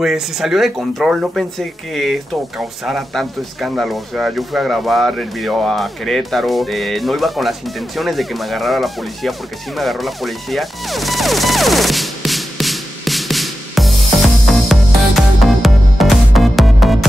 Pues se salió de control, no pensé que esto causara tanto escándalo. O sea, yo fui a grabar el video a Querétaro. eh, no iba con las intenciones de que me agarrara la policía, porque sí me agarró la policía.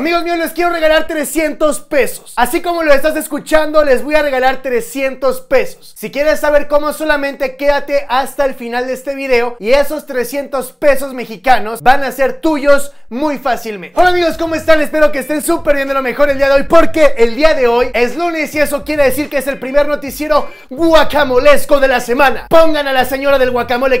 Amigos míos, les quiero regalar 300 pesos. Así como lo estás escuchando, les voy a regalar 300 pesos. Si quieres saber cómo, solamente quédate hasta el final de este video y esos 300 pesos mexicanos van a ser tuyos muy fácilmente. Hola amigos, ¿cómo están? Espero que estén súper bien de lo mejor el día de hoy porque el día de hoy es lunes y eso quiere decir que es el primer noticiero guacamolesco de la semana. Pongan a la señora del guacamole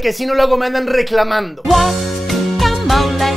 que si no luego me andan reclamando. Guacamole, guac, guacamole.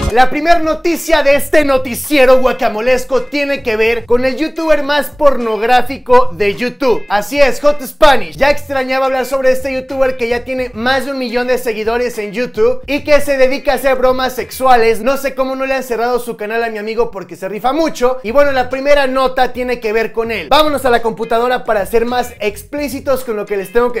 La primera noticia de este noticiero guacamolesco tiene que ver con el youtuber más pornográfico de YouTube. Así es, Hot Spanish. Ya extrañaba hablar sobre este youtuber que ya tiene más de un millón de seguidores en YouTube y que se dedica a hacer bromas sexuales. No sé cómo no le han cerrado su canal a mi amigo porque se rifa mucho. Y bueno, la primera nota tiene que ver con él. Vámonos a la computadora para ser más explícitos con lo que les tengo que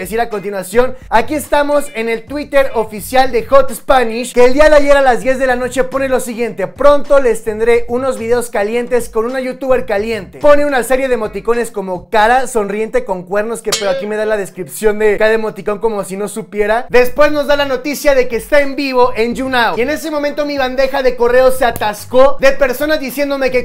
decir a continuación. Aquí estamos en el Twitter oficial de Hot Spanish que el día de ayer a las 10 de la noche pone lo siguiente, pronto les tendré unos videos calientes con una youtuber caliente. Pone una serie de emoticones como cara sonriente con cuernos que pero aquí me da la descripción de cada emoticón como si no supiera. Después nos da la noticia de que está en vivo en YouNow. Y en ese momento mi bandeja de correo se atascó de personas diciéndome que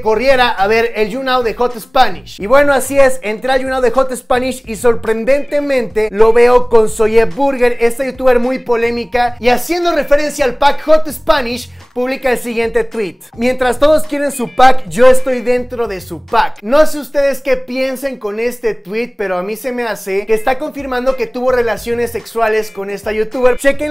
corriera a ver el YouNow de Hot Spanish. Y bueno, así es, entré al YouNow de Hot Spanish y sorprendentemente lo veo con Soye Burger, esta youtuber muy polémica y haciendo referencia al pack Hot Spanish publica el siguiente tweet. Mientras todos quieren su pack, yo estoy dentro de su pack. No sé ustedes qué piensen con este tweet, pero a mí se me hace que está confirmando que tuvo relaciones sexuales con esta youtuber. Chequen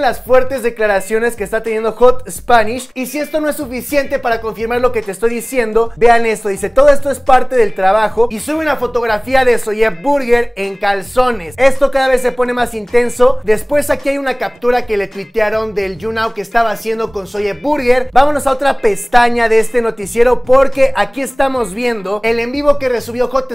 las fuertes declaraciones que está teniendo Hot Spanish. Y si esto no es suficiente para confirmar lo que te estoy diciendo, vean esto. Dice, todo esto es parte del trabajo. Y sube una fotografía de Soye Burger en calzones. Esto cada vez se pone más intenso. Después aquí hay una captura que le tuitearon del YouNow que estaba haciendo con Soye Burger. Vámonos a otra pestaña de este noticiero porque aquí estamos viendo el en vivo que resubió Hot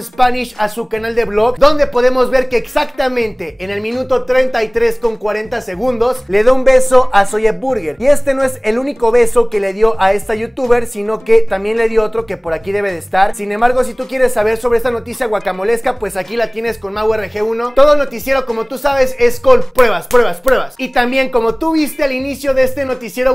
Spanish a su canal de blog, donde podemos ver que exactamente en el minuto 33 con 40 segundos le da un beso a Soye Burger. Y este no es el único beso que le dio a esta youtuber, sino que también le dio otro que por aquí debe de estar. Sin embargo, si tú quieres saber sobre esta noticia guacamolesca, pues aquí la tienes con Mau RG1. Todo noticiero, como tú sabes, es con pruebas, pruebas, pruebas. Y también, como tú viste al inicio de este noticiero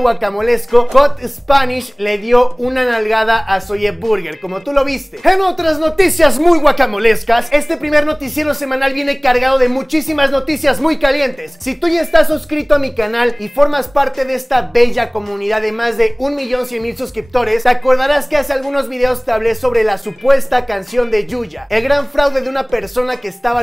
guacamolesco, Hot Spanish le dio una nalgada a Soye Burger, como tú lo viste. En otras noticias muy guacamolescas, este primer noticiero semanal viene cargado de muchísimas noticias muy calientes. Si tú ya estás suscrito a mi canal y formas parte de esta bella comunidad de más de 1.100.000 suscriptores, te acordarás que hace algunos videos te hablé sobre la supuesta canción de Yuya, el gran fraude de una persona que estaba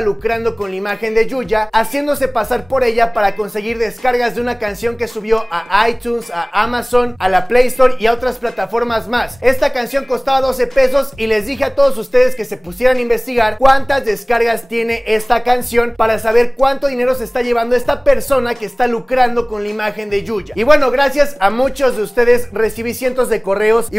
lucrando con la imagen de Yuya, haciéndose pasar por ella para conseguir descargas de una canción que subió a iTunes, a Amazon, a la Play Store y a otras plataformas más. Esta canción costaba 12 pesos y les dije a todos ustedes que se pusieran a investigar cuántas descargas tiene esta canción para saber cuánto dinero se está llevando esta persona que está lucrando con la imagen de Yuya. Y bueno, gracias a muchos de ustedes recibí cientos de correos y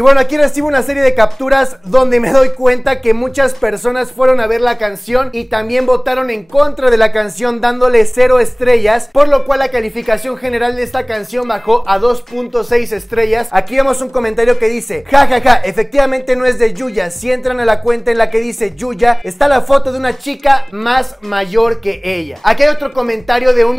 bueno, aquí recibo una serie de capturas donde me doy cuenta que muchas personas fueron a ver la canción y también votaron en contra de la canción dándole 0 estrellas, por lo cual la calificación general de esta canción bajó a 2.6 estrellas. Aquí vemos un comentario que dice, jajaja, ja, ja, efectivamente no es de Yuya. Si entran a la cuenta en la que dice Yuya, está la foto de una chica más mayor que ella. Aquí hay otro comentario de un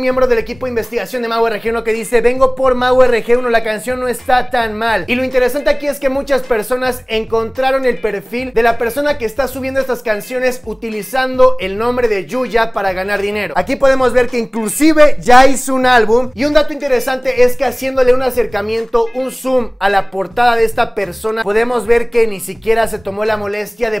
miembro del equipo de investigación de Mau RG1 que dice, vengo por Mau RG1, la canción no está tan mal. Y lo interesante aquí es que muchas personas encontraron el perfil de la persona que está subiendo estas canciones utilizando el nombre de Yuya para ganar dinero. Aquí podemos ver que inclusive ya hizo un álbum y un dato interesante es que haciéndole un acercamiento, un zoom a la portada de esta persona, podemos ver que ni siquiera se tomó la molestia de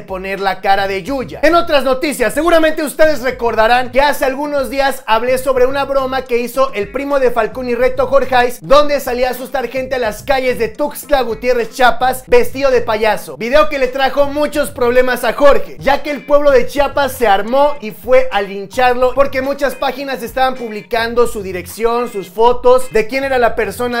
poner la cara de Yuya. En otras noticias, seguramente ustedes recordarán que hace algunos días hablé sobre una broma que hizo el primo de Falcón y Reto Jorgeis, donde salía a asustar gente a las calles de Tuxtla Gutiérrez Chiapas vestido de payaso. Video que le trajo muchos problemas a Jorge, ya que el pueblo de Chiapas se armó y fue a lincharlo porque muchas páginas estaban publicando su dirección, sus fotos, de quién era la persona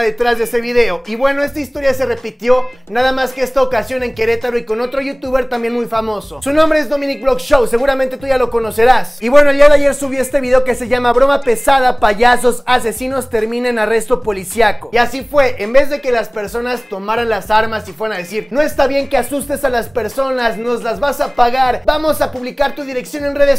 detrás de ese video. Y bueno, esta historia se repitió, nada más que esta ocasión en Querétaro y con otro youtuber también muy famoso. Su nombre es Dominic Vlog Show, seguramente tú ya lo conocerás. Y bueno, el día de ayer subí este video que se llama Broma pesada, payasos, asesinos termina en arresto policiaco. Y así fue, en vez de que las personas tomaran las armas y fueran a decir, no está bien que asustes a las personas, nos las vas a pagar, vamos a publicar tu dirección en redes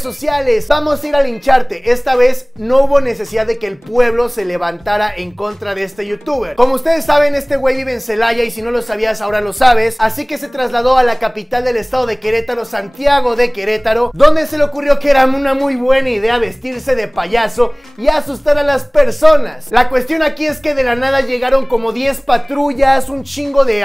sociales, vamos a ir a lincharte. Esta vez no hubo necesidad de que el pueblo se levantara en contra de este youtuber. Como ustedes saben, este güey vive en Celaya y si no lo sabías ahora lo sabes, así que se trasladó a la capital del estado de Querétaro, Santiago de Querétaro, donde se le ocurrió que era una muy buena idea vestirse de payaso y asustar a las personas. La cuestión aquí es que de la nada llegaron como 10 patrullas, un chingo de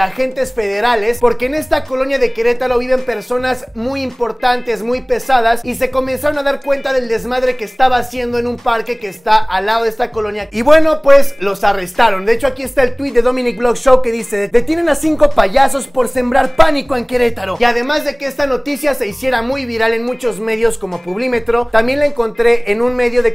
agentes federales, porque en esta colonia de Querétaro viven personas muy importantes, muy pesadas, y se comenzaron a dar cuenta del desmadre que estaba haciendo en un parque que está al lado de esta colonia. Y bueno, pues los arrestaron. De hecho, aquí está el tweet de Dominic Blog Show que dice: Detienen a cinco payasos por sembrar pánico en Querétaro. Y además de que esta noticia se hiciera muy viral en muchos medios como Publímetro, también la encontré en un medio de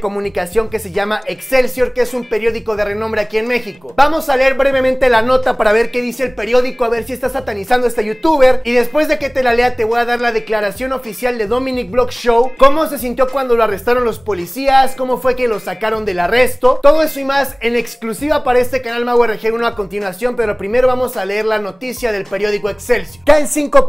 comunicación que se llama Excelsior, que es un periódico de renombre aquí en México. Vamos a leer brevemente la nota para ver qué dice el periódico, a ver si está satanizando a este youtuber. Y después de que te la lea, te voy a dar la declaración oficial de Dominic Blog Show. Cómo se sintió cuando lo arrestaron los policías, cómo fue que lo sacaron del arresto. Todo eso y más en exclusiva para este canal Mago RG1 a continuación. Pero primero vamos a leer la noticia del periódico Excelsior. Caen cinco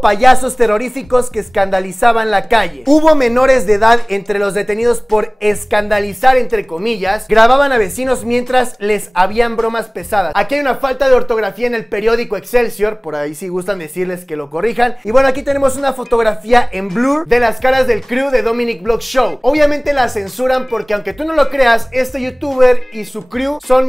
payasos terroríficos que escandalizaban la calle. Hubo menores de edad entre los detenidos por escandalizar, entre comillas. Grababan a vecinos mientras les habían bromas pesadas. Aquí hay una falta de ortografía en el periódico Excelsior. Por ahí si gustan decirles que lo corrijan. Y bueno, aquí tenemos una fotografía en blur de las caras del crew de Dominic Blog Show. Obviamente la censuran porque aunque tú no lo creas, este youtuber y su crew son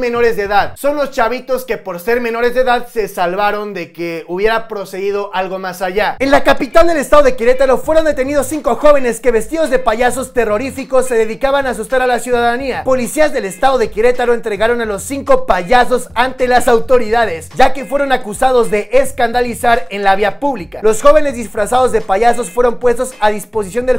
menores de edad. Son los chavitos que por ser menores de edad se salvaron de que hubiera procedido algo más allá. En la capital del estado de Querétaro fueron detenidos cinco jóvenes que vestidos de payasos terroríficos se dedicaban a asustar a la ciudadanía. Policías del estado de Querétaro entregaron a los cinco payasos ante las autoridades, ya que fueron acusados de escandalizar en la vía pública. Los jóvenes disfrazados de payasos fueron puestos a disposición del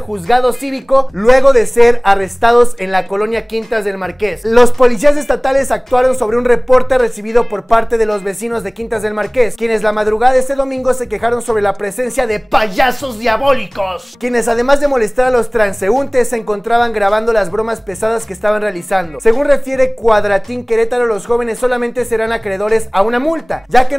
juzgado cívico luego de ser arrestados en la colonia Quintas del Marqués. Los policías estatales actuaron sobre un reporte recibido por parte de los vecinos de Quintas del Marqués, quienes la madrugada de este domingo se quejaron sobre la presencia de payasos diabólicos, quienes además de molestar a los transeúntes se encontraban grabando las bromas pesadas que estaban realizando. Según refiere Cuadratín Querétaro, los jóvenes solamente serán acreedores a una multa, ya que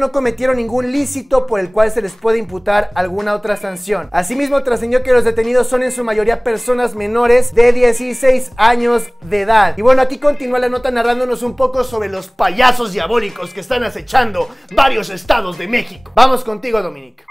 no cometieron ningún lícito por el cual se les puede imputar alguna otra sanción. Asimismo, trascendió que los detenidos son en su mayoría personas menores de 16 años de edad. Y bueno, aquí continúa la nota narrándonos un poco sobre los payasos diabólicos que están acechando varios estados de México. Vamos contigo, Dominic.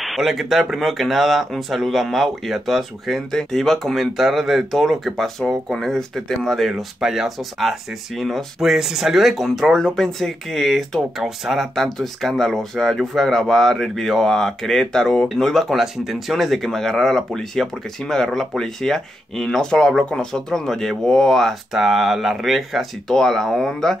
Hola, ¿qué tal? Primero que nada, un saludo a Mau y a toda su gente. Te iba a comentar de todo lo que pasó con este tema de los payasos asesinos. Pues se salió de control, no pensé que esto causara tanto escándalo. O sea, yo fui a grabar el video a Querétaro. No iba con las intenciones de que me agarrara la policía, porque sí me agarró la policía y no solo habló con nosotros, nos llevó hasta las rejas y toda la onda.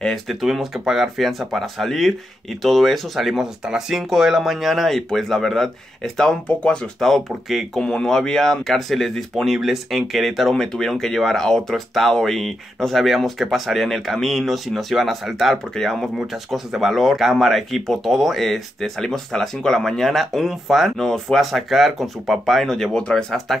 Este, tuvimos que pagar fianza para salir y todo eso. Salimos hasta las 5 de la mañana y pues la verdad estaba un poco asustado porque como no había cárceles disponibles en Querétaro me tuvieron que llevar a otro estado y no sabíamos qué pasaría en el camino, si nos iban a asaltar porque llevamos muchas cosas de valor, cámara, equipo, todo. Este, salimos hasta las 5 de la mañana, un fan nos fue a sacar con su papá y nos llevó otra vez hasta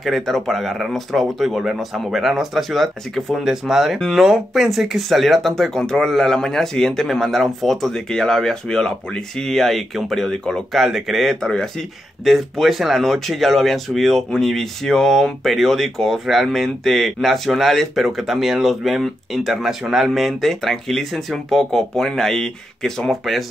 Querétaro para agarrar nuestro auto y volvernos a mover a nuestra ciudad, así que fue un desmadre. No pensé que saliera tanto de control, a la mañana siguiente me mandaron fotos de que ya la había subido la policía y que un periódico local de Querétaro y así. Después en la noche ya lo habían subido Univisión, periódicos realmente nacionales, pero que también los ven internacionalmente. Tranquilícense un poco, ponen ahí que somos payasos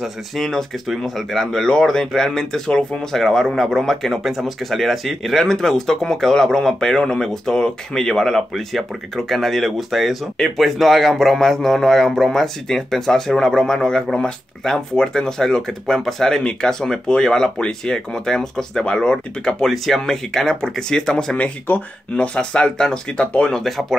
asesinos, que estuvimos alterando el orden. Realmente solo fuimos a grabar una broma que no pensamos que saliera así. Y realmente me gustó cómo quedó la broma, pero no me gustó que me llevara la policía porque creo que a nadie le gusta eso. Y pues no hagan bromas, no, no hagan bromas. Si tienes pensado hacer una broma, no hagas bromas tan fuertes, no sabes lo que te pueden pasar. En mi caso me pudo llevar la policía y como tenemos de valor, típica policía mexicana, porque si estamos en México, nos asalta, nos quita todo y nos deja por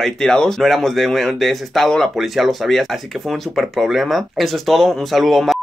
ahí tirados. No éramos de, ese estado, la policía lo sabía, así que fue un súper problema. Eso es todo, un saludo más.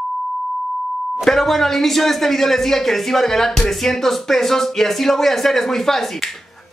Pero bueno, al inicio de este video les dije que les iba a regalar 300 pesos y así lo voy a hacer, es muy fácil.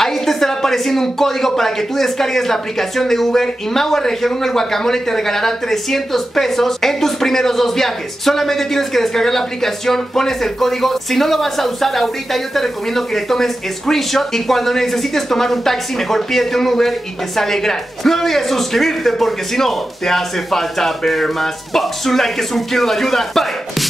Ahí te estará apareciendo un código para que tú descargues la aplicación de Uber y Mau Región 1 el guacamole te regalará 300 pesos en tus primeros dos viajes. Solamente tienes que descargar la aplicación, pones el código. Si no lo vas a usar ahorita, yo te recomiendo que le tomes screenshot y cuando necesites tomar un taxi, mejor pídete un Uber y te sale gratis. No olvides suscribirte porque si no, te hace falta ver más. Box, un like es un kilo de ayuda. Bye.